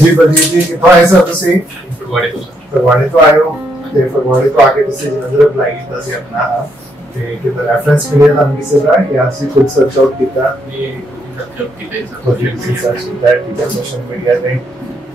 ਜੀ ਬਲਜੀਤ ਜੀ ਕਿੱਥੋਂ ਆਏ ਸਰ ਤੁਸੀਂ ਫਗਵਾੜੇ ਤੋਂ ਸਰ ਫਗਵਾੜੇ ਤੋਂ ਆਏ ਹੋ ਤੇ ਫਗਵਾੜੇ ਤੋਂ ਆ ਕੇ ਤੁਸੀਂ ਜਲੰਧਰ ਅਪਲਾਈ ਕੀਤਾ ਸੀ ਆਪਣਾ ਤੇ ਕਿਤੇ ਰੈਫਰੈਂਸ ਮਿਲਿਆ ਤੁਹਾਨੂੰ ਕਿਸੇ ਦਾ ਜਾਂ ਤੁਸੀਂ ਖੁਦ ਸਰਚ ਆਊਟ ਕੀਤਾ ਇਹ ਜਬ ਕਿਤੇ ਖੁਦ ਹੀ ਤੁਸੀਂ ਸਰ ਸਰਚ ਕੀਤਾ ਟੀਚਰ ਸੋਸ਼ਲ ਮੀਡੀਆ ਤੇ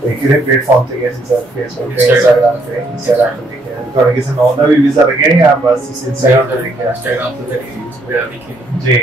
ਤੇ ਕਿਹੜੇ ਪਲੇਟਫਾਰਮ ਤੇ ਗਏ ਸੀ ਸਰ ਫੇਸਬੁੱਕ ਤੇ Instagram। ਇੰਸਟਾਗ੍ਰਾਮ ਤੇ ਇੰਸਟਾਗ੍ਰਾਮ ਤੇ ਦੇਖਿਆ ਤੁਹਾਡੇ ਕਿਸੇ ਨੌਨ ਦਾ ਵੀ ਵੀਜ਼ਾ ਲੱਗਿਆ ਜਾਂ ਬਸ ਤੁਸੀਂ ਇੰਸਟਾਗ੍ਰਾਮ ਤੇ ਦੇਖਿਆ ਇੰਸਟਾਗ੍ਰਾਮ ਤੇ ਤੇਰੀ ਰੀਲਸ ਵਗੈਰਾ ਦੇਖੀ ਜੀ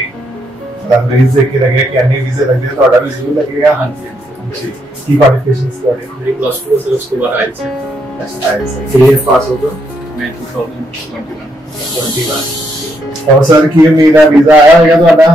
ਤੁਹਾਨੂੰ ਰੀਲਸ ਦੇਖ ਕੇ ਲੱਗਿਆ ਕਿ ਅੰਨੇ ਵੀਜ਼ੇ ਲੱਗਦੇ ਆ, ਤੁਹਾਡਾ ਵੀ ਜ਼ਰੂਰ ਲੱਗੇਗਾ ਹਾਂਜੀ की क्वालिफिकेशंस क्या है? मेरी प्लस टू सर उसके बाद आई थी आई से क्लियर पास हो गए? मैं 2021 21 और सर की मेरा वीज़ा आया होगा तो आना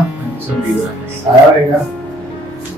सर वीज़ा आया होगा।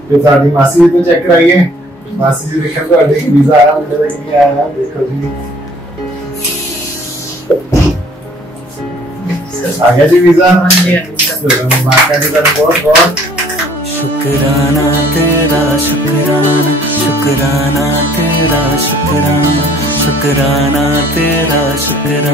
तो ताड़ी मासी तो चेक कराइए मासी जी देखो तो अभी वीज़ा आया मुझे तक नहीं आया देखो जी आ गया जी वीज़ा हाँ जी माता जी का बहुत बहुत शुक्राना तेरा शुक्र शुक्राना तेरा शुक्राना शुक्राना तेरा शुक्राना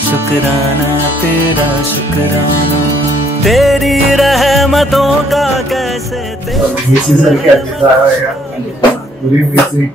शुक्राना तेरा शुक्राना तेरी रहमतों का कैसे तेरा मिसी सर का वीजा आया होगा पूरी मिसी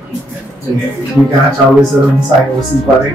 ਕੀ ਕਹਿਣਾ ਚਾਹੋਗੇ ਸਰ हम साइन ओसी बारे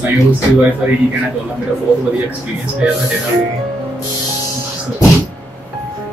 ਸਾਈਂ ਉਸ ਦੀ ਵਾਈਫ ਇਹੀ ਕਹਿਣਾ ਚਾਹੁੰਦਾ ਮੇਰਾ ਬਹੁਤ ਵਧੀਆ ਐਕਸਪੀਰੀਅੰਸ ਰਿਹਾ ਤੁਹਾਡੇ ਨਾਲ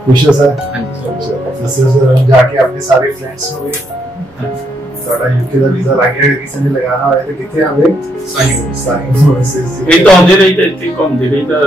खुश हो सर ਹਾਂਜੀ ਸਰ ਦੱਸੋ ਸਰ हम जाके अपने सारे फ्रेंड्स ਨੂੰ ਵੀ ਤੁਹਾਡਾ ਯੂਕੇ ਦਾ ਵੀਜ਼ਾ ਲੱਗ ਗਿਆ ਕਿਸੇ ਨੇ ਲਗਾਉਣਾ ਹੋਇਆ ਤੇ ਕਿੱਥੇ ਆਵੇ ਸਾਈਂ ਸਾਈਨ ਓਵਰਸੀਜ਼ ਇਹ ਤਾਂ ਆਉਂਦੇ ਰਹੀ ਤੇ ਇੱਥੇ ਘੁੰਮਦੇ ਰਹੀ ਤਾਂ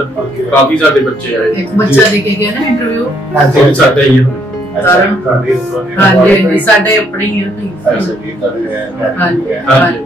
ਕਾਫੀ ਸਾਡੇ ਬੱਚੇ ਆਏ ਇੱਕ ਬੱਚਾ ਦੇ ਕੇ ਗਿਆ ਨਾ ਇੰਟਰਵਿਊ ਹਾਂਜੀ ਕੋਈ ਸਾਡਾ ਹੀ ਹੈ ਅੱਛਾ ਤੁਹਾਡੇ ਇਸਰੋ ਨੇ ਹਾਂਜੀ ਹਾਂਜੀ ਸਾਡੇ ਆਪਣੇ ਹੀ ਆ ਅੱਛਾ ਜੀ ਤੁਹਾਡੇ ਹਾਂਜੀ। ਹਾਂਜੀ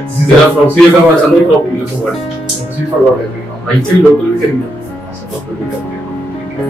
ਤੁਸੀਂ ਜਿਹੜਾ ਪ੍ਰੋਪਰਟੀ ਦਾ ਵਾਸਾ ਨਹੀਂ ਪ੍ਰੋਪਰਟੀ ਤੋਂ ਬੜੀ ਤੁਸੀਂ ਫਗਵਾੜੇ ਵੀ ਹੋ ਇੱਥੇ ਵੀ ਲੋਕਲ ਵੀ ਕਰੀਂਦਾ ਅੱਛਾ ਲੋਕਲ ਵੀ ਕਰਦੇ ਹੋ ਠੀਕ ਹੈ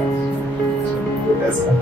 ਚਲੋ ਐਸਾ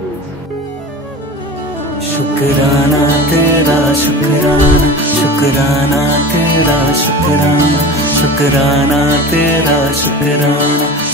शुक्राना तेरा शुक्राना शुक्राना तेरा शुक्राना शुक्राना तेरा शुक्राना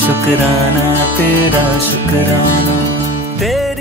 शुक्राना तेरा शुक्राना।